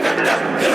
gotta get love.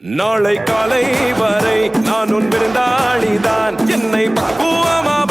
நாளை காலை வரை நான் உன் விருந்தாளிதான். என்னை பக்குவமா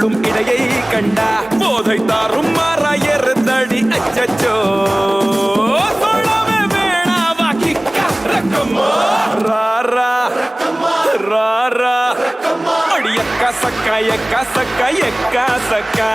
துள்ளும் இடையை கண்டா. போதை தாரும் மாறாயறுதடி அச்சச்சோ. சொல்லவே வேணாவா கிக்கா ரக்கம்மா. சக்கா எக்கா சக்கா எக்கா சக்கா.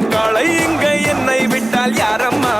பாயும் காளை இங்க என்னை விட்டால் யாரம்மா?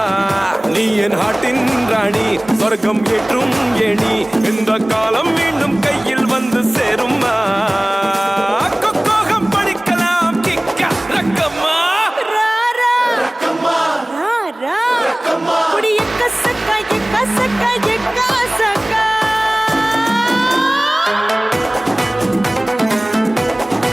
நீ என் ஹாட்டின் ராணி சொர்க்கம் ஏற்றும் ஏ